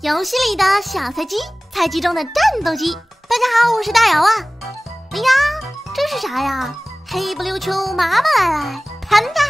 游戏里的小菜鸡，菜鸡中的战斗机。大家好，我是大姚啊。哎呀，这是啥呀？黑不溜秋，麻麻赖赖，盘的。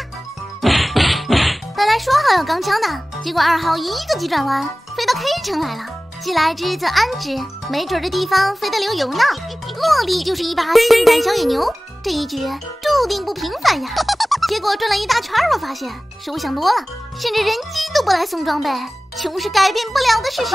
本来说好要钢枪的，结果二号一个急转弯飞到 K 城来了。既来之则安之，没准这地方飞得流油呢。落地就是一把性感小野牛，这一局注定不平凡呀。结果转了一大圈，我发现是我想多了，甚至人机都不来送装备。穷是改变不了的事实。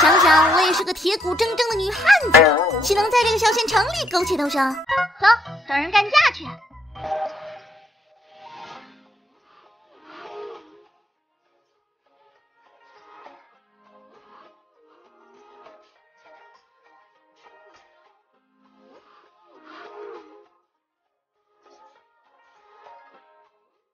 想想我也是个铁骨铮铮的女汉子，岂能在这个小县城里苟且偷生？走，找人干架去。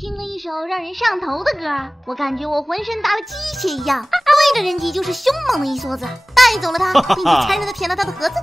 听了一首让人上头的歌，我感觉我浑身打了鸡血一样，对着人机就是凶猛的一梭子，带走了他，并且残忍的舔了他的盒子。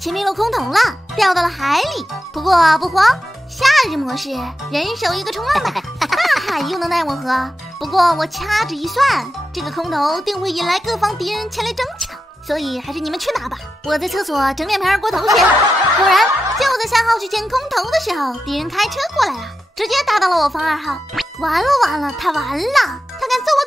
前面落空投了，掉到了海里。不过不慌，夏日模式，人手一个冲浪板，大海又能奈我何？不过我掐指一算，这个空投定会引来各方敌人前来争抢，所以还是你们去拿吧，我在厕所整两瓶二锅头去。果然，就在三号去捡空投的时候，敌人开车过来了。直接打倒了我方二号，完了完了，他完了，他敢揍我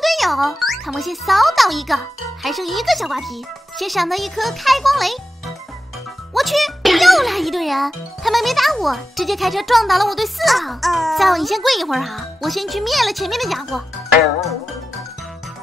队友，看我先扫倒一个，还剩一个小瓜皮，先闪他一颗开光雷。我去，又来一队人，他们没打我，直接开车撞倒了我队四号。三号你先跪一会儿哈，我先去灭了前面的家伙。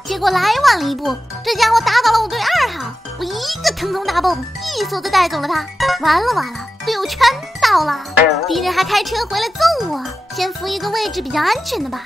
结果来晚了一步，这家伙打倒了我队二号，我一个腾空大蹦，一梭子带走了他。完了完了，队友全倒了，敌人还开车回来揍我。先扶一个位置比较安全的吧。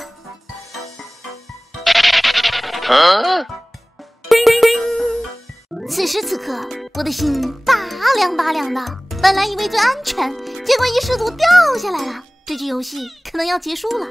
此时此刻，我的心拔凉拔凉的。本来以为最安全，结果一失足掉下来了。这局游戏可能要结束了。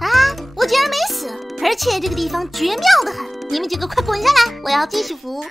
啊！我竟然没死，而且这个地方绝妙的很。你们几个快滚下来，我要继续扶。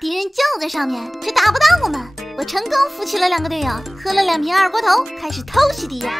敌人就在上面，却打不到我们。我成功扶起了两个队友，喝了两瓶二锅头，开始偷袭敌人。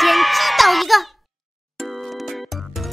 先击倒一个，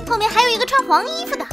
后面还有一个穿黄衣服的。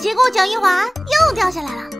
结果脚一滑，又掉下来了。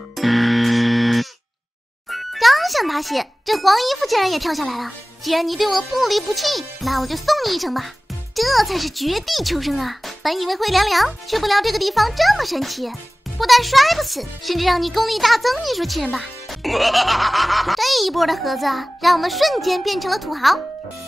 刚想打血，这黄衣服竟然也跳下来了。既然你对我不离不弃，那我就送你一程吧。这才是绝地求生啊！本以为会凉凉，却不料这个地方这么神奇。不但摔不死，甚至让你功力大增，你说气人吧？这一波的盒子让我们瞬间变成了土豪，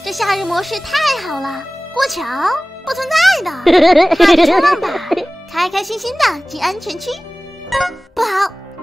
这夏日模式太好了！过桥不存在的，踏着冲浪板，开开心心的进安全区。不好，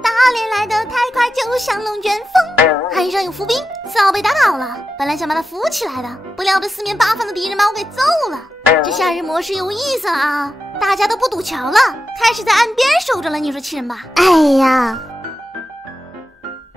大连来的太快，就像龙卷风。岸上有伏兵，四号被打倒了。本来想把他扶起来的，不料被四面八方的敌人把我给揍了。这夏日模式有意思了啊！大家都不堵桥了，开始在岸边守着了。你说气人吧？哎呀！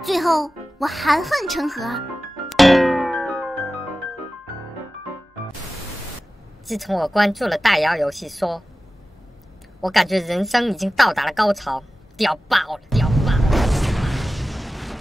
最后我含恨成盒。自从我关注了大姚游戏说，我感觉人生已经到达了高潮，屌爆了，屌爆了！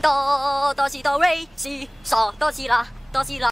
哆哆西哆瑞西嗦哆西啦哆西啦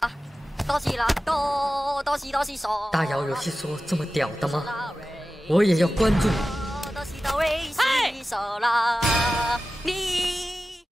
哆西啦哆哆西哆西嗦。大姚游戏说这么屌的吗？我也要关注。哆西哆瑞西嗦啦，你。